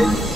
Hop.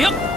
い。